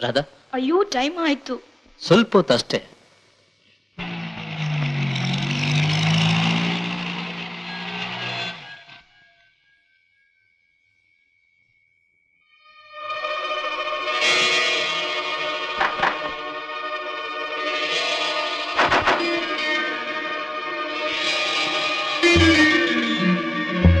ರಾಧಾ? ಅಯ್ಯೋ ಟೈಮ್ ಆಯ್ತು. ಸ್ವಲ್ಪ ಹೊತ್ತು ಅಷ್ಟೇ.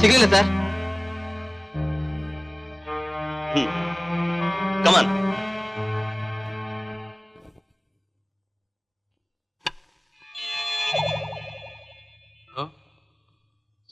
ಸಿಗ್ಲಿಲ್ಲ ಸರ್. ಹ್ಮ್. ಕಮಾನ್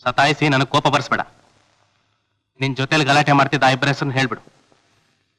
ಸತಾಯಿಸಿ ನನಗೆ ಕೋಪ ಬರ್ಸ್ಬೇಡ. ನಿನ್ ಜೊತೆಲಿ ಗಲಾಟೆ ಮಾಡ್ತಿದ್ದ ಇಬ್ಬರ ಹೆಸರು ಹೇಳ್ಬಿಡು.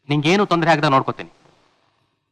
ನಿಂಗೇನು ತೊಂದರೆ ಆಗದ ನೋಡ್ಕೋತೀನಿ.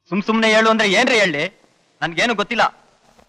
ಸುಮ್ ಸುಮ್ನೆ ಹೇಳು ಅಂದ್ರೆ ಏನ್ರಿ ಹೇಳಿ? ನನ್ಗೇನು ಗೊತ್ತಿಲ್ಲ.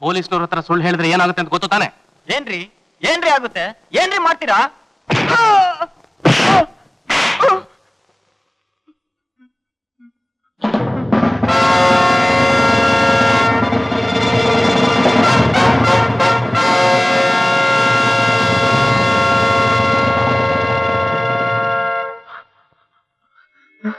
ಪೊಲೀಸ್ನವ್ರ ಹತ್ರ ಸುಳ್ಳು ಹೇಳಿದ್ರೆ ಏನಾಗುತ್ತೆ ಅಂತ ಗೊತ್ತು ತಾನೆ? ಏನ್ರಿ? ಏನ್ರಿ ಆಗುತ್ತೆ? ಏನ್ರಿ ಮಾಡ್ತೀರಾ?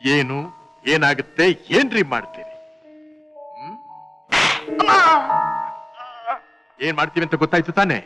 ಏನು? ಏನಾಗುತ್ತೆ ಏನ್ರಿ ಮಾಡ್ತೀರಿ? ಏನ್ ಮಾಡ್ತೀವಿ ಅಂತ ಗೊತ್ತಾಯ್ತು ತಾನೆ?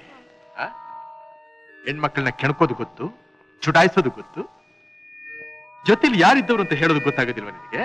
ಹೆಣ್ಮಕ್ಳನ್ನ ಕೆಣಕೋದು ಗೊತ್ತು ಚುಡಾಯಿಸೋದು ಗೊತ್ತು. ಜೊತೆಲಿ ಯಾರಿದ್ದವ್ರು ಅಂತ ಹೇಳೋದು ಗೊತ್ತಾಗೋದಿಲ್ವ ನಿನಗೆ?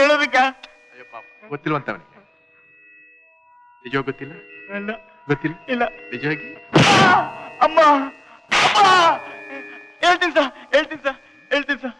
ಹೇಳೋದಕ್ಕ. ಅಯ್ಯೋ ಪಾಪ ಗೊತ್ತಿಲ್ವಂತವನಿಗೆ. ನಿಜ ಗೊತ್ತಿಲ್ಲ? ಗೊತ್ತಿಲ್ಲ? ಇಲ್ಲ. ನಿಜವಾಗಿ ಅಮ್ಮ ಅಮ್ಮ! ಹೇಳ್ತೀನಿ ಸರ್ ಹೇಳ್ತೀನಿ ಸರ್ ಹೇಳ್ತೀನಿ ಸರ್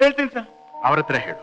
ಹೇಳ್ತೀನಿ ಸರ್. ಅವ್ರ ಹತ್ರ ಹೇಳು.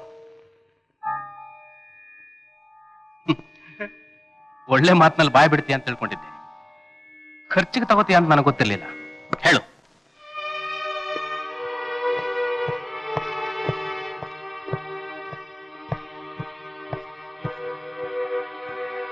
ಒಳ್ಳೆ ಮಾತಿನಲ್ಲಿ ಬಾಯ್ ಬಿಡ್ತೀಯ ಅಂತ ತಿಳ್ಕೊಂಡಿದ್ದೆ. ಖರ್ಚಿಗೆ ತಗೋತೀಯ ಅಂತ ನನಗೆ ಗೊತ್ತಿರ್ಲಿಲ್ಲ. ಹೇಳು.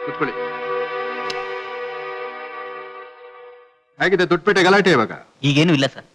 ಕೂತ್ಕೊಳ್ಳಿ. ಹೇಗಿದೆ ದೊಡ್ಡಪೇಟೆ ಗಲಾಟೆ ಇವಾಗ? ಈಗೇನು ಇಲ್ಲ ಸರ್.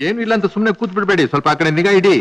ಏನು ಇಲ್ಲ ಅಂತ ಸುಮ್ಮನೆ ಕೂತ್ ಬಿಡ್ಬೇಡಿ ಸ್ವಲ್ಪ ಆ ಕಡೆ ನಿಗಾ ಇಡಿ.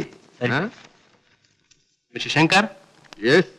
ಮಿಸ್ಟರ್ ಶಂಕರ್ ಎಸ್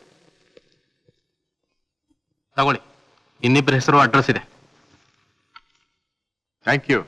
ತಗೊಳ್ಳಿ. ಇನ್ನಿಬ್ಬರ ಹೆಸರು ಅಡ್ರೆಸ್ ಇದೆ. ಥ್ಯಾಂಕ್ ಯು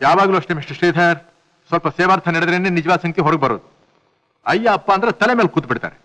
ಯಾವಾಗಲೂ ಅಷ್ಟೇ ಮಿಸ್ಟರ್ ಶ್ರೀಧರ್. ಸ್ವಲ್ಪ ಸೇವಾರ್ಥ ನಡೆದ್ರೇನೆ ನಿಜವಾದ ಸಂಖ್ಯೆ ಹೊರಗೆ ಬರೋದು. ಅಯ್ಯ ಅಪ್ಪ ಅಂದ್ರೆ ತಲೆ ಮೇಲೆ ಕೂತ್ ಬಿಡ್ತಾರೆ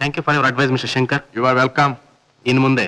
thank you for your advice mister Shankar. You are welcome ಇನ್ನು ಮುಂದೆ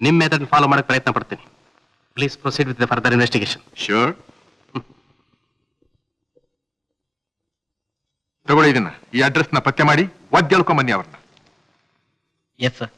ನಿಮ್ಮ ಮೆಥಡ್ ಫಾಲೋ ಮಾಡಕ್ಕೆ ಪ್ರಯತ್ನ ಪಡ್ತೀನಿ. Please proceed with the further investigation sure ತಗೊಳ್ಳಿ ಇದನ್ನ. ಈ ಅಡ್ರೆಸ್ನ ಪತ್ತೆ ಮಾಡಿ ಒದ್ದೇಳ್ಕೊಂಡ್ ಬನ್ನಿ ಅವ್ರನ್ನ. ಎಸ್ ಸರ್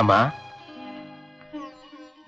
ಅಮ್ಮ?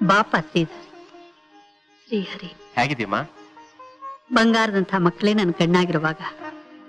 ಬಾಪ ಶ್ರೀಧರ್ ಶ್ರೀಹರಿ ಬಂಗಾರದಂಥ ಮಕ್ಕಳೇ ನನ್ನ ಕಣ್ಣಾಗಿರುವಾಗ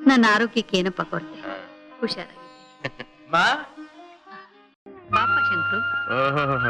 ನನ್ನ ಆರೋಗ್ಯಕ್ಕೆ ಏನಪ್ಪ ಕೊರತೆ? ಹುಷಾರಾಗಿ. ಬಾಪ ಶಂಕರು.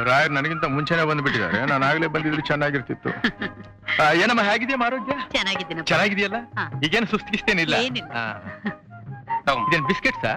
ರಾಯರ್ ನನಗಿಂತ ಮುಂಚೆನೆ ಬಂದ್ಬಿಟ್ಟಿದ್ದಾರೆ. ನಾನು ಆಗ್ಲೇ ಬಂದಿದ್ರೆ ಚೆನ್ನಾಗಿರ್ತಿತ್ತು. ಆ, ಏನಮ್ಮ ಹೇಗಿದೆಯಮ್ಮ ಆರೋಗ್ಯ? ಚೆನ್ನಾಗಿದ್ದೀನಪ್ಪ. ಚೆನ್ನಾಗಿದೆಯಲ್ಲ ಹಾ. ಈಗೇನು ಸುಸ್ತಿಸ್ತೇನಿಲ್ಲ ಏನಿಲ್ಲ. ತಗೊಂಡ್ ಇದೇನ್ ಬಿಸ್ಕೆಟ್ಸಾ?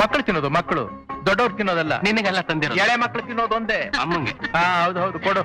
ಮಕ್ಕಳು ತಿನ್ನೋದು ಮಕ್ಕಳು ದೊಡ್ಡವ್ರು ತಿನ್ನೋದಲ್ಲ. ನಿನಗೆಲ್ಲ ತಂದಿರೋ ಎಳೆ ಮಕ್ಕಳು ತಿನ್ನೋದು ಒಂದೇ. ಅಮ್ಮಂಗೆ. ಹಾ ಹೌದು ಹೌದು ಕೊಡು.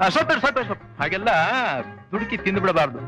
ಆ, ಸ್ವಲ್ಪ ಇರು, ಸ್ವಲ್ಪ ಹಾಗೆಲ್ಲ ದುಡುಕಿ ತಿಂದು ಬಿಡಬಾರ್ದು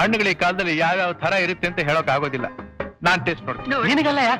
ಹಣ್ಣುಗಳ ಈ ಕಾಲದಲ್ಲಿ ಯಾವ್ಯಾವ ತರ ಇರುತ್ತೆ ಅಂತ ಹೇಳೋಕ್ ಆಗೋದಿಲ್ಲ ನಾನ್ ಟೇಸ್ಟ್ ನೋಡ್ತೀನಿ ನೋಡಿ. ನಿನಗೆಲ್ಲ ಯಾ?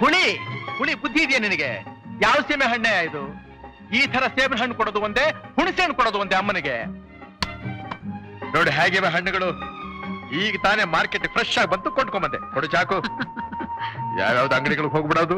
ಹುಳಿ ಹುಳಿ ಬುದ್ಧಿ ಇದೆಯಾ ನಿನಗೆ? ಯಾವ ಸೀಮೆ ಹಣ್ಣೆ ಇದು? ಈ ತರ ಸೇಬೆ ಹಣ್ಣು ಕೊಡೋದು ಒಂದೇ ಹುಣಸೆ ಹಣ್ಣು ಕೊಡೋದು ಒಂದೇ ಅಮ್ಮನಿಗೆ. ನೋಡಿ ಹೇಗಿವೆ ಹಣ್ಣುಗಳು? ಈಗ ತಾನೇ ಮಾರ್ಕೆಟ್ ಫ್ರೆಶ್ ಆಗಿ ಬಂತು ಕೊಂಡ್ಕೊಂಬಂದೆ. ಕೊಡು ಚಾಕು. ಯಾವ್ಯಾವ್ದು ಅಂಗಡಿಗಳಿಗೆ ಹೋಗ್ಬಿಡೋದು?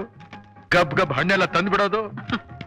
ಗಬ್ ಗಬ್ ಹಣ್ಣೆಲ್ಲ ತಂದು ಬಿಡೋದು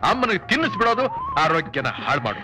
ಅಮ್ಮನಿಗೆ ತಿನ್ನಿಸ್ಬಿಡೋದು? ಆರೋಗ್ಯನ ಹಾಳು ಮಾಡು.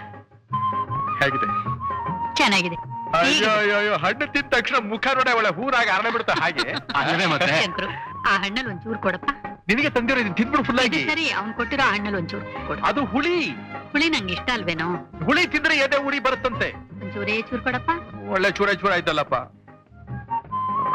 ಹೇಗಿದೆ? ಚೆನ್ನಾಗಿದೆ. ಅಯ್ಯೋ ಅಯ್ಯೋ ಅಯ್ಯೋ ಹಣ್ಣು ತಿಂದ ತಕ್ಷಣ ಮುಖ ನೋಡೆ ಒಳ್ಳೆ ಊರಾಗಿ ಅರಳೆ ಬಿಡುತ್ತೆ ಹಾಗೆ? ಅಲ್ಲವೇ ಮತ್ತೆ. ಶಂಕ್ರು ಆ ಹಣ್ಣಲ್ಲಿ ಒಂಚೂರು ಕೊಡಪ್ಪ. ನಿನಗೆ ತಂದಿರೋ ಇದನ್ನ ತಿಂದ್ಬಿಡು ಫುಲ್ ಆಗಿ. ಸರಿ ಅವ್ನ್ ಕೊಟ್ಟಿರೋ ಆ ಹಣ್ಣಲ್ಲಿ ಒಂಚೂರು ಕೊಡು. ಅದು ಹುಳಿ. ಹುಳಿ ನಂಗೆ ಇಷ್ಟ ಅಲ್ವೇನೋ? ಹುಳಿ ತಿಂದ್ರೆ ಎದೆ ಹುಳಿ ಬರುತ್ತಂತೆ. ಒಂಚೂರೇ ಚೂರು ಕೊಡಪ್ಪ. ಒಳ್ಳೆ ಚೂರ ಚೂರ ಆಯ್ತಲ್ಲಪ್ಪ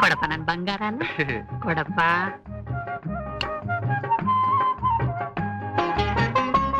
ಕೊಡಪ್ಪ ನನ್ ಬಂಗಾರ ಕೊಡಪ್ಪ.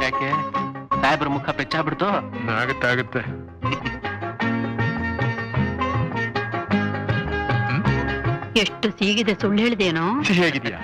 ಯಾಕೆ? ಸಾಹೇಬ್ರ ಮುಖ ಪೆಚ್ಚಾಗ್ಬಿಡ್ತು ಆಗುತ್ತೆ ಆಗುತ್ತೆ. ಎಷ್ಟು ಸೀಗಿದೆ ಸುಳ್ಳು ಹೇಳಿದೇನೋ. ಹೇಗಿದ್ಯಾ?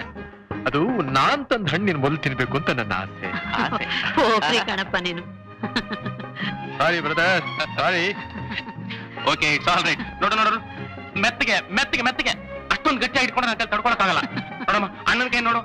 ಅದು ನಾನ್ ತಂದ ಹಣ್ಣಿನ ಮೊದಲು ತಿನ್ಬೇಕು ಅಂತ ನನ್ನ ಆಸೆ. ಹೋಗ್ರಿ ಕಣಪ್ಪ ನೀನು. Sorry brother sorry okay it's all right ನೋಡು ನೋಡು. ಮೆತ್ತಗೆ ಮೆತ್ತಗೆ ಮೆತ್ತಗೆ. ಅಷ್ಟೊಂದು ಗಟ್ಟಿಯಾಗಿ ಇಟ್ಕೊಂಡು ನನ್ನ ತಡ್ಕೊಳಕ್ಕಾಗಲ್ಲ. ನೋಡಮ್ಮ ಅಣ್ಣನ ಕೈ ನೋಡು.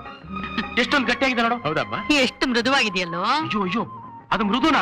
ಎಷ್ಟೊಂದು ಗಟ್ಟಿಯಾಗಿದೆ ನೋಡು. ಹೌದಮ್ಮ. ಎಷ್ಟು ಮೃದುವಾಗಿದೆಯಲ್ಲೋ. ಅಯ್ಯೋ ಅಯ್ಯೋ ಅದು ಮೃದುನ?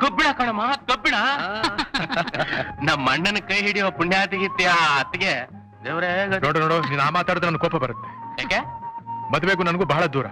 ಕಬ್ಬಿಣ ಕಣಮ್ಮ ಕಬ್ಬಿಣ. ನಮ್ಮ ಅಣ್ಣನ ಕೈ ಹಿಡಿಯೋ ಪುಣ್ಯಾತಿಗಿತ್ಯ ಅತ್ತಿಗೆ ದೇವ್ರೇ. ನೋಡು ನೋಡು ನೀನ್ ಆ ಮಾತಾಡಿದ್ರೆ ನನ್ ಕೋಪ ಬರುತ್ತೆ. ಯಾಕೆ? ಮದುವೆಗೂ ನನಗೂ ಬಹಳ ದೂರ.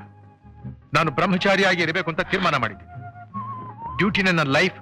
ನಾನು ಬ್ರಹ್ಮಚಾರಿಯಾಗಿ ಇರಬೇಕು ಅಂತ ತೀರ್ಮಾನ ಮಾಡಿದ್ದೆ. ಡ್ಯೂಟಿನ ನನ್ನ ಲೈಫ್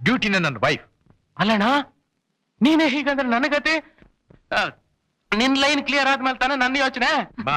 ಡ್ಯೂಟಿನ ನನ್ನ ವೈಫ್. ಅಲ್ಲಣ್ಣ ನೀನೇ ಹೀಗಂದ್ರೆ ನನಗತೆ ಆ, ನಿನ್ ಲೈನ್ ಕ್ಲಿಯರ್ ಆದ್ಮೇಲೆ ತಾನೆ ನನ್ನ ಯೋಚನೆ? ಬಾ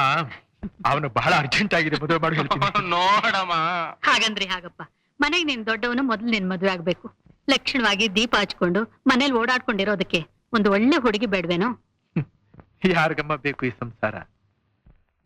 ಅವನು ಬಹಳ ಅರ್ಜೆಂಟ್ ಆಗಿದೆ ಮದುವೆ ಮಾಡಿ ಹೇಳ್ತೀನಿ. ನೋಡಮ್ಮ. ಹಾಗಂದ್ರಿ ಹಾಗಪ್ಪ. ಮನೆಗ್ ನಿನ್ ದೊಡ್ಡವನು ಮೊದಲು ನಿನ್ ಮದುವೆ ಆಗ್ಬೇಕು. ಲಕ್ಷಣವಾಗಿ ದೀಪ ಹಚ್ಕೊಂಡು ಮನೇಲಿ ಓಡಾಡ್ಕೊಂಡಿರೋದಕ್ಕೆ ಒಂದು ಒಳ್ಳೆ ಹುಡುಗಿ ಬೇಡ್ವೇನೋ? ಯಾರಿಗಮ್ಮ ಬೇಕು ಈ ಸಂಸಾರ?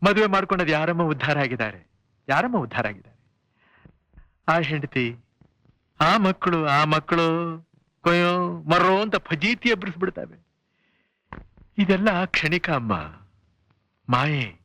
ಮದುವೆ ಮಾಡ್ಕೊಂಡದ್ ಯಾರಮ್ಮ ಉದ್ಧಾರ ಆಗಿದ್ದಾರೆ? ಯಾರಮ್ಮ ಉದ್ಧಾರ ಆಗಿದ್ದಾರೆ? ಆ ಹೆಂಡತಿ ಆ ಮಕ್ಕಳು ಆ ಮಕ್ಕಳು ಕೊಯ್ಯೋ ಮರೋ ಅಂತ ಫಜೀತಿ ಎಬ್ಬರಿಸ್ಬಿಡ್ತಾವೆ ಇದೆಲ್ಲ ಕ್ಷಣಿಕ ಅಮ್ಮ. ಮಾಯೆ.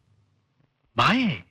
ಮಾಯೆ.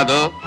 ಅದು?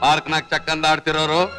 ಪಾರ್ಕ್ನಾಗ ಚಕ್ಕಂದ ಆಡ್ತಿರೋರು?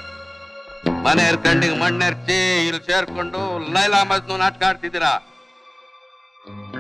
ಮನೆ ಎರ್ಕಂಡಿಗೆ ಮಣ್ಣೆರ್ಚಿ, ಇಲ್ಲಿ ಸೇರ್ಕೊಂಡು ಲೈಲಾ ಮಜ್ನು ನಾಟಕ ಆಡ್ತಿದ್ದೀರಾ?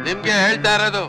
ನಿಮ್ಗೆ ಹೇಳ್ತಾ ಇರೋದು.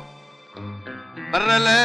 ಬರ್ರಲ್ಲೇ?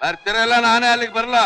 ಬರ್ತಿರಲ್ಲ, ನಾನೇ ಅಲ್ಲಿಗೆ ಬರಲ್ಲ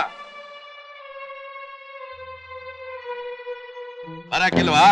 ಬರಕಿಲ್ವಾ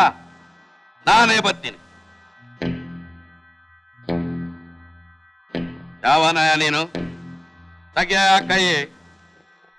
ನಾನೇ ಬರ್ತೀನಿ. ಯಾವನಯ ನೀನು? ತಗ್ಯ ಕೈ?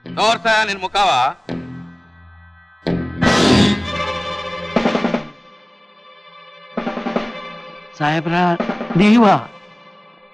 ತೋರ್ಸ ನಿನ್ ಮುಖವ? ಸಾಹೇಬ್ರ ನೀವ?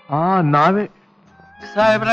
ಆ ನಾವೇ. ಸಾಹೇಬ್ರ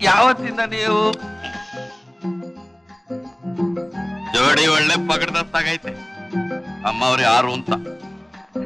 ಯಾವತ್ತಿಂದ ನೀವು? ಜೋಡಿ ಒಳ್ಳೆ ಪಗಡ್ದತ್ತಾಗೈತೆ ಅಮ್ಮವ್ರು ಯಾರು ಅಂತ.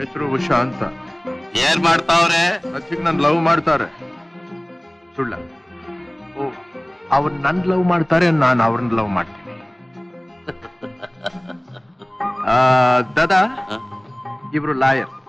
ಹೆಸರು ಉಷಾ ಅಂತ. ಏನ್ ಮಾಡ್ತಾವ್ರೆ? ಅಚ್ಚಿಗೆ ನನ್ ಲವ್ ಮಾಡ್ತಾರೆ. ಸುಳ್ಳ. ಓ ಅವ್ರು ನನ್ ಲವ್ ಮಾಡ್ತಾರೆ ನಾನು ಅವ್ರನ್ನ ಲವ್ ಮಾಡ್ತೀನಿ. ಆ, ದಾದಾ ಇಬ್ರು ಲಾಯರ್.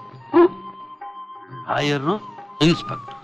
ಆಯರು ಇನ್ಸ್ಪೆಕ್ಟರ್.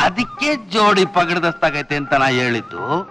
ಅದಕ್ಕೆ ಜೋಡಿ ಪಗಡದಸ್ತಾಗೈತೆ ಅಂತ ನಾ ಹೇಳಿದ್ದು.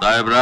ಸಾಹೇಬ್ರ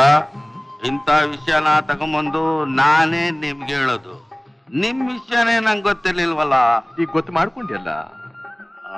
ಇಂಥ ವಿಷಯನ ತಗೊಂಬಂದು ನಾನೇ ನಿಮ್ಗೆ ಹೇಳೋದು. ನಿಮ್ ವಿಷಯನೇ ನಂಗೆ ಗೊತ್ತಿರ್ಲಿಲ್ವಲ್ಲ? ಈಗ ಗೊತ್ತು ಮಾಡ್ಕೊಂಡಿಯಲ್ಲ?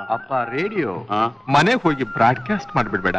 ಅಪ್ಪ ರೇಡಿಯೋ ಆ? ಮನೆಗೆ ಹೋಗಿ ಬ್ರಾಡ್ಕಾಸ್ಟ್ ಮಾಡ್ಬಿಡ್ಬೇಡ.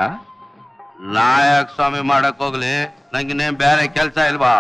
ನಾಯಕ್ ಸ್ವಾಮಿ ಮಾಡಕ್ ಹೋಗ್ಲಿ ನಂಗಿನ್ನೇನ್ ಬೇರೆ ಕೆಲಸ ಇಲ್ವಾ?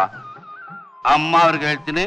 ಅಮ್ಮ ಅವ್ರಿಗೆ ಹೇಳ್ತೀನಿ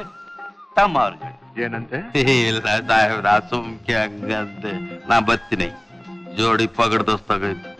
ತಮ್ಮ ಅವ್ರಿಗೆ ಹೇಳ್ತೀನಿ. ಏನಂತೆ? ಇಲ್ಲ ಸಾಹೇಬ್ರ ಸುಮ್ಕೆ ಹಂಗಂತೆ. ನಾ ಬರ್ತೀನಿ. ಜೋಡಿ ಪಗಡ್ದೋಸ್ತಾಗೈತೆ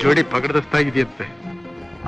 ಜೋಡಿ ಪಗಡದಸ್ತಾಗಿದೆಯಂತೆ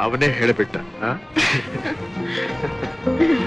ಅವನೇ ಹೇಳಿಬಿಟ್ಟ?